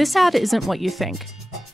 This ad isn't what you think.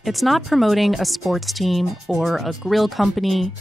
It's not promoting a sports team or a grill company.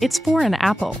It's for an apple.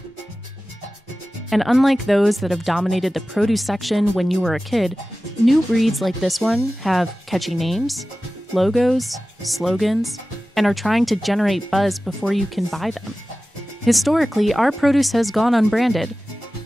And unlike those that have dominated the produce section when you were a kid, new breeds like this one have catchy names, logos, slogans, and are trying to generate buzz before you can buy them. Historically, our produce has gone unbranded.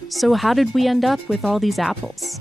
So, how did we end up with all these apples?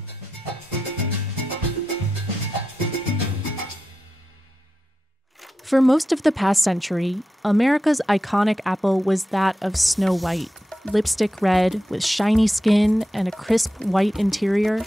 For most of the past century, America's iconic apple was that of Snow White, lipstick red with shiny skin and a crisp white interior,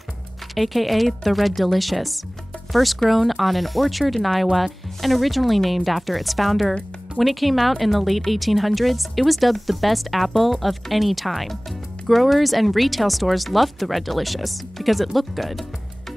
aka the Red Delicious. First grown on an orchard in Iowa and originally named after its founder, when it came out in the late 1800s, it was dubbed the best apple of any time. Growers and retail stores loved the Red Delicious because it looked good.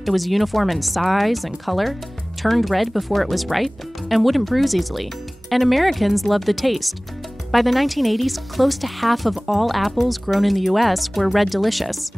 It was uniform in size and color, turned red before it was ripe, and wouldn't bruise easily. And Americans loved the taste. By the 1980s, close to half of all apples grown in the US were Red Delicious.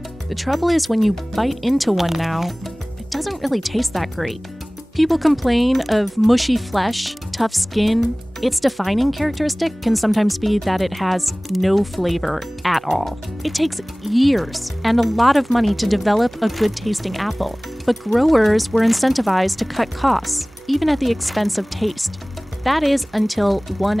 The trouble is, when you bite into one now, it doesn't really taste that great. People complain of mushy flesh, tough skin. Its defining characteristic can sometimes be that it has no flavor at all. It takes years and a lot of money to develop a good tasting apple, but growers were incentivized to cut costs, even at the expense of taste. That is until one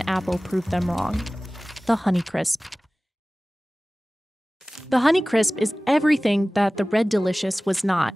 apple proved them wrong the Honeycrisp. The Honeycrisp is everything that the Red Delicious was not.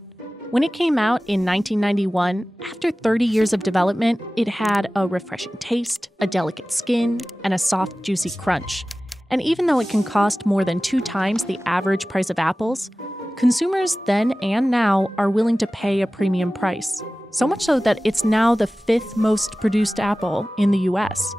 When it came out in 1991, after 30 years of development, it had a refreshing taste, a delicate skin, and a soft, juicy crunch. And even though it can cost more than two times the average price of apples, consumers then and now are willing to pay a premium price. So much so that it's now the fifth most produced apple in the US.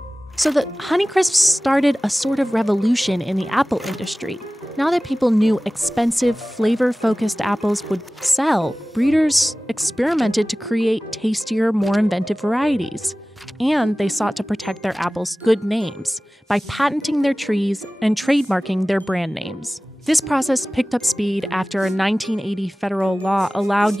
So the Honeycrisp started a sort of revolution in the apple industry. Now that people knew expensive, flavor focused apples would sell, breeders experimented to create tastier, more inventive varieties. And they sought to protect their apples' good names by patenting their trees and trademarking their brand names. This process picked up speed after a 1980 federal law allowed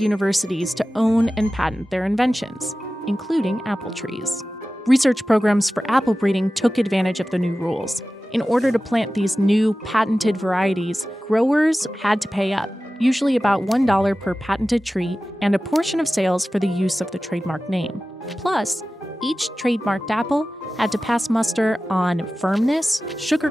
universities to own and patent their inventions, including apple trees. Research programs for apple breeding took advantage of the new rules. In order to plant these new patented varieties, growers had to pay up, usually about $1 per patented tree, and a portion of sales for the use of the trademark name. Plus, each trademarked apple had to pass muster on firmness, sugar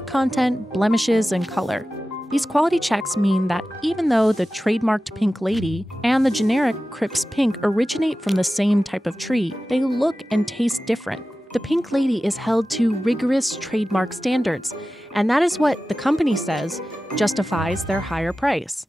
content, blemishes, and color. These quality checks mean that even though the trademarked Pink Lady and the generic Cripps Pink originate from the same type of tree, they look and taste different. The Pink Lady is held to rigorous trademark standards, and that is what the company says justifies their higher price.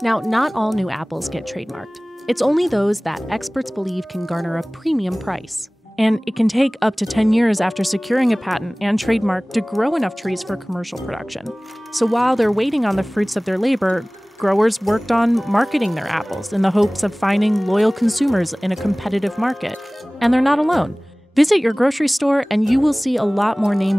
Now, not all new apples get trademarked. It's only those that experts believe can garner a premium price and it can take up to 10 years after securing a patent and trademark to grow enough trees for commercial production. So while they're waiting on the fruits of their labor, growers worked on marketing their apples in the hopes of finding loyal consumers in a competitive market. And they're not alone. Visit your grocery store and you will see a lot more name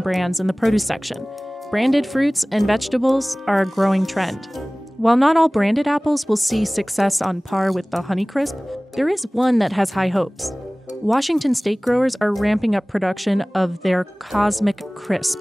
brands in the produce section. Branded fruits and vegetables are a growing trend. While not all branded apples will see success on par with the Honeycrisp, there is one that has high hopes. Washington state growers are ramping up production of their Cosmic Crisp,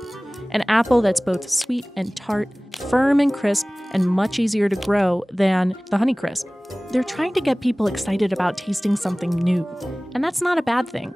an apple that's both sweet and tart, firm and crisp, and much easier to grow than the Honeycrisp. They're trying to get people excited about tasting something new, and that's not a bad thing.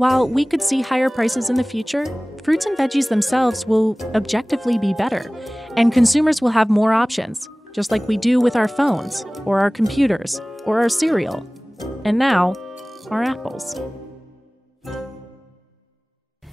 While we could see higher prices in the future, fruits and veggies themselves will objectively be better, and consumers will have more options, just like we do with our phones, or our computers, or our cereal. And now, our apples.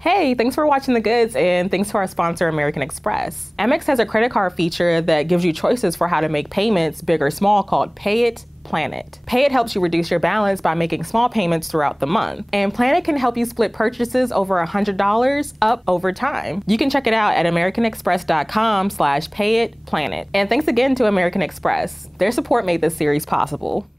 Hey, thanks for watching The Goods and thanks to our sponsor, American Express. Amex has a credit card feature that gives you choices for how to make payments, big or small, called Pay It, Plan It. Pay It helps you reduce your balance by making small payments throughout the month. And Plan It can help you split purchases over $100 up over time. You can check it out at americanexpress.com slash pay it, plan. And thanks again to American Express. Their support made this series possible.